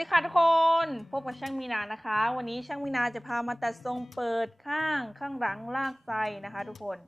ดีค่ะทุกคน พบกับช่างมีนานะคะ วันนี้ช่างมีนาจะพามาตัดทรงเปิดข้างข้างหลังลากไซนะคะ ทุกคน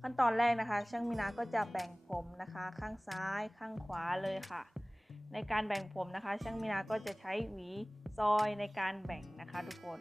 ขั้นตอนแรกนะคะ ช่างมีนาก็จะแบ่งผมนะคะ ข้างซ้ายข้างขวาเลยค่ะ ในการแบ่งผมนะคะ ช่างมีนาก็จะใช้หวีซอยในการแบ่งนะคะ ทุกคน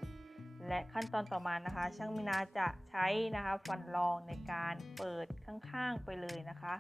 และขั้นตอนต่อมานะคะ ช่างมีนาจะใช้นะคะฟันรองในการเปิดข้างๆไปเลยนะคะ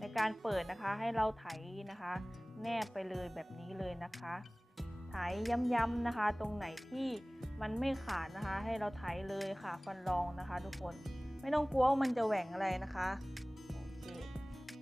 ในการเปิดนะคะให้เราไถนะคะ แนบไปเลยแบบนี้เลยนะคะ ไถย้ำๆนะคะ ตรงไหนที่มันไม่ขาดนะคะ ให้เราไถเลยค่ะฟันรองนะคะ ทุกคนไม่ต้องกลัวว่ามันจะแหว่งอะไรนะคะโอเค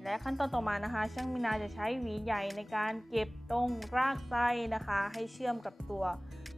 และขั้นตอนต่อมานะคะ ช่างมินาจะใช้หวีใหญ่ในการเก็บตรงรากไส้นะคะ ให้เชื่อมกับตัว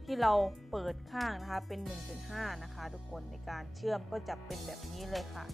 ที่เราเปิดข้างนะคะเป็น 1.5 นะคะ ทุกคนในการเชื่อมก็จะเป็นแบบนี้เลยค่ะ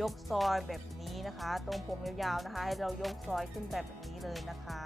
ยกซอยแบบนี้นะคะ ตรงผมยาวๆนะคะ ให้เรายกซอยขึ้นแบบนี้เลยนะคะ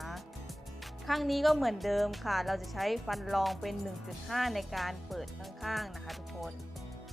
ข้างนี้ก็เหมือนเดิมค่ะ เราจะใช้ฟันรองเป็น 1.5 ในการเปิดข้างๆนะคะ ทุกคน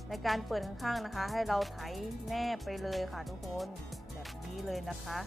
ในการเปิดข้างๆนะคะ ให้เราไถแนบไปเลยค่ะ ทุกคนแบบนี้เลยนะคะ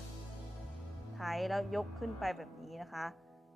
ไถแล้วยกขึ้นไปแบบนี้นะคะ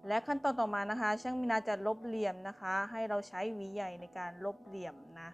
และขั้นตอนต่อมานะคะ ช่างมินาจะลบเหลี่ยมนะคะ ให้เราใช้หวีใหญ่ในการลบเหลี่ยมนะ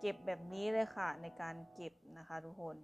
เก็บแบบนี้เลยค่ะในการเก็บนะคะ ทุกคน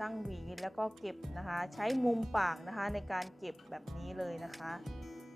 ตั้งหวีแล้วก็เก็บนะคะ ใช้มุมปากนะคะในการเก็บแบบนี้เลยนะคะ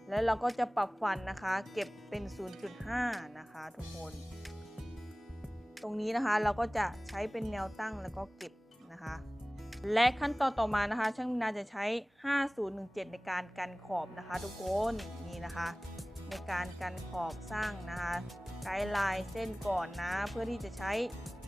แล้วเราก็จะปรับฟันนะคะ เก็บเป็น 0.5 นะคะทุกคน ตรงนี้นะคะเราก็จะใช้เป็นแนวตั้งแล้วก็เก็บนะคะ และขั้นตอนต่อมานะคะ ช่างนาจะใช้ 5017 ในการกันขอบนะคะ ทุกคนนี่นะคะในการกันขอบสร้างนะคะ ไกด์ไลน์เส้นก่อนนะ เพื่อที่จะใช้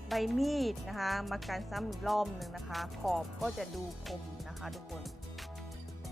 ใบมีดนะคะมากันซ้ำอีกรอบหนึ่งนะคะ ขอบก็จะดูคมนะคะทุกคน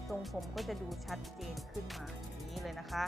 ทรงผมก็จะดูชัดเจนขึ้นมาอย่างนี้เลยนะคะ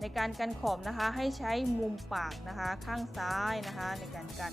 ในการกันขอบนะคะให้ใช้มุมปากนะคะข้างซ้ายนะคะ ในการกัน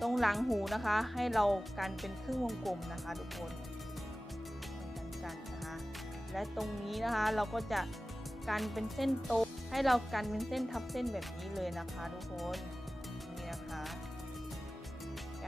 ตรงหลังหูนะคะ ให้เรากันเป็นครึ่งวงกลมนะคะ ทุกคนการกันนะคะและตรงนี้นะคะเราก็จะกันเป็นเส้นโตให้เรากันเป็นเส้นทับเส้นแบบนี้เลยนะคะ ทุกคน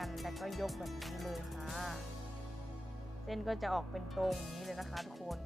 กัน แล้วก็ยกแบบนี้เลยค่ะ เส้นก็จะออกเป็นตรงนี้เลยนะคะทุกคน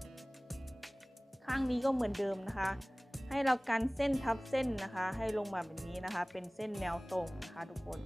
ข้างนี้ก็เหมือนเดิมนะคะ ให้เรากันเส้นทับเส้นนะคะ ให้ลงมาแบบนี้นะคะ เป็นเส้นแนวตรงนะคะทุกคน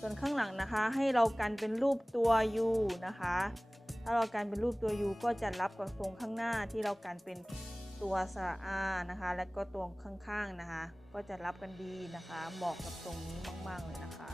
ส่วนข้างหลังนะคะ ให้เรากันเป็นรูปตัว U นะคะ ถ้าเรากันเป็นรูปตัว U ก็จะรับกับทรงข้างหน้าที่เรากันเป็นตัวสระอานะคะ และก็ตัวข้างๆนะคะ ก็จะรับกันดีนะคะ เหมาะกับทรงนี้มาก ๆ เลยนะคะ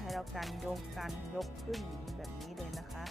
ให้เรากันโยกกันยกขึ้นแบบนี้เลยนะคะ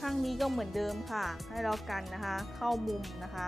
ข้างนี้ก็เหมือนเดิมค่ะ ให้เรากันนะคะ เข้ามุมนะคะ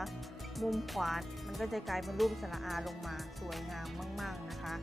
มุมขวา มันก็จะกลายเป็นรูปสระอาลงมา สวยงามมาก ๆนะคะ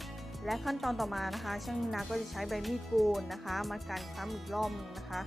และขั้นตอนต่อมานะคะ ช่างนาก็จะใช้ใบมีดโกนนะคะมากันซ้ำอีกรอบนึงนะคะ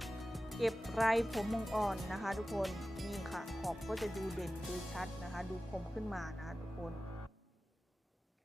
เก็บไรผมมงอ่อนนะคะ ทุกคนนี่ค่ะขอบก็จะดูเด่นดูชัดนะคะ ดูคมขึ้นมานะคะทุกคน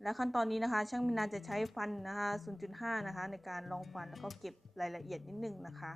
และขั้นตอนนี้นะคะ ช่างมินาจะใช้ฟันนะคะ 0.5 นะคะ ในการลองฟันแล้วก็เก็บรายละเอียดนิดนึงนะคะ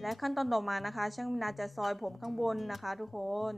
และขั้นตอนต่อมานะคะ ช่างมินาจะซอยผมข้างบนนะคะ ทุกคน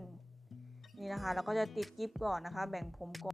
นี่นะคะเราก็จะติดกิ๊บก่อนนะคะ แบ่งผมก่อน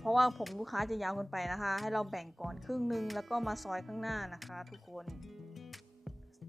เพราะว่าผมลูกค้าจะยาวเกินไปนะคะ ให้เราแบ่งก่อนครึ่งหนึงแล้วก็มาซอยข้างหน้านะคะ ทุกคน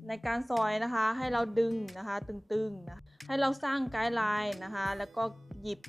ในการซอยนะคะให้เราดึงนะคะตึงๆนะให้เราสร้างไกด์ไลน์นะคะ แล้วก็หยิบ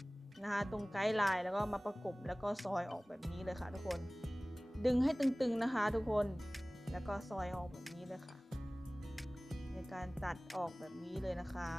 นะคะตรงไกด์ไลน์แล้วก็มาประกบแล้วก็ซอยออกแบบนี้เลยค่ะ ทุกคน ดึงให้ตึงๆนะคะ ทุกคนแล้วก็ซอยออกแบบนี้เลยค่ะ ในการตัดออกแบบนี้เลยนะคะ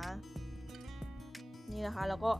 นี่นะคะเราก็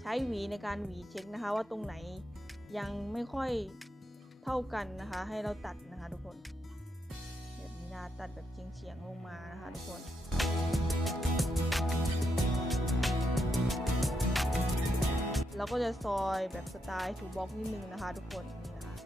ใช้หวีในการหวีเช็คนะคะ ว่าตรงไหน ยังไม่ค่อยเท่ากันนะคะ ให้เราตัดนะคะทุกคนแบบนี้นะตัดแบบเฉียงๆลงมานะคะทุกคนเราก็จะซอยแบบสไตล์ทูบ็อกนิดนึงนะคะ ทุกคนนี่นะคะ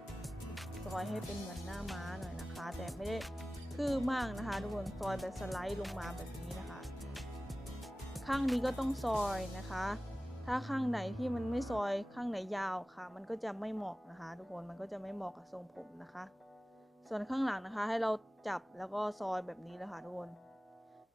ซอยให้เป็นเหมือนหน้าม้าหน่อยนะคะ แต่ไม่ได้คืบมากนะคะ ทุกคนซอยแบบสไลด์ลงมาแบบนี้นะคะ ข้างนี้ก็ต้องซอยนะคะ ถ้าข้างไหนที่มันไม่ซอยข้างไหนยาวค่ะ มันก็จะไม่เหมาะนะคะ ทุกคนมันก็จะไม่เหมาะกับทรงผมนะคะ ส่วนข้างหลังนะคะ ให้เราจับแล้วก็ซอยแบบนี้เลยค่ะทุกคน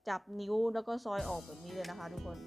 จับนิ้วแล้วก็ซอยออกแบบนี้เลยนะคะ ทุกคน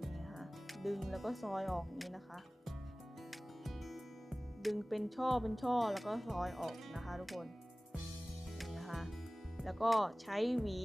นี่ค่ะดึงแล้วก็ซอยออกนี้นะคะ ดึงเป็นช่อเป็นช่อแล้วก็ซอยออกนะคะ ทุกคนนี่นะคะ แล้วก็ใช้หวี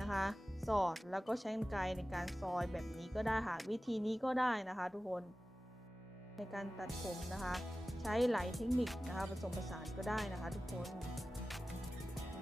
นะคะ สอดแล้วก็ใช้กรรไกรในการซอยแบบนี้ก็ได้ค่ะ วิธีนี้ก็ได้นะคะทุกคนในการตัดผมนะคะ ใช้หลายเทคนิคนะคะผสมผสานก็ได้นะคะ ทุกคน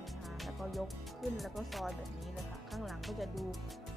นะคะแล้วก็ยกขึ้นแล้วก็ซอยแบบนี้เลยค่ะข้างหลังก็จะดู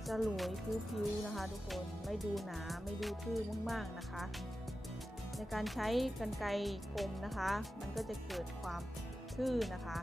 สลวยผิวๆนะคะ ทุกคนไม่ดูหนาไม่ดูทื่อมากๆนะคะ ในการใช้กรรไกรคมนะคะ มันก็จะเกิดความทื่อนะคะ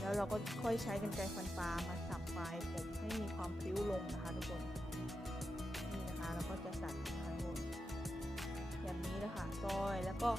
แล้วเราก็ค่อยใช้กรรไกรฟันปลามาสับปลายผมให้มี งนะคะทุกคนนี่นะคะเราก็จะตัดนะคะทุกคนแบบนี้นะคะซอยแล้วก็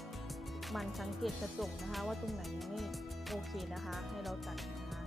มันสังเกตกระจกนะคะ ว่าตรงไหนยังไม่โอเคนะคะ ให้เราตัดนะคะ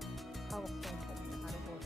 เข้ากับทรงผมนะคะทุกคน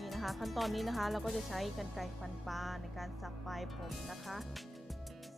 นี่นะคะ ขั้นตอนนี้นะคะเราก็จะใช้กรรไกรฟันปลาในการสับปลายผมนะคะ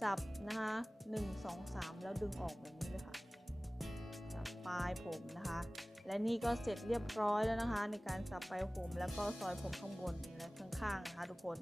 สับนะคะหนึ่งสองสามแล้วดึงออกแบบนี้เลยค่ะสับปลายผมนะคะ และนี่ก็เสร็จเรียบร้อยแล้วนะคะ ในการสับปลายผมแล้วก็ซอยผมข้างบนและข้างๆนะคะทุกคน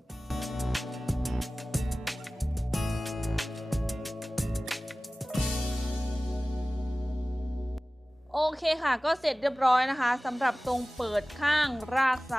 โอเคค่ะก็เสร็จเรียบร้อยนะคะสำหรับทรงเปิดข้างรากไซ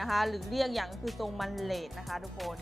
นะคะ หรือเรียกอย่างก็คือทรงมันเลดนะคะ ทุกคน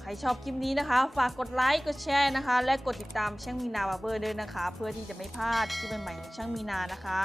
ใครชอบคลิปนี้นะคะ ฝากกดไลค์กดแชร์นะคะ และกดติดตามช่างมีนาบาร์เบอร์ด้วยนะคะ เพื่อที่จะไม่พลาดคลิปใหม่ๆของช่างมีนานะคะ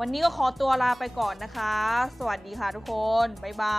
วันนี้ก็ขอตัวลาไปก่อนนะคะ สวัสดีค่ะทุกคน บ๊ายบา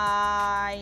ย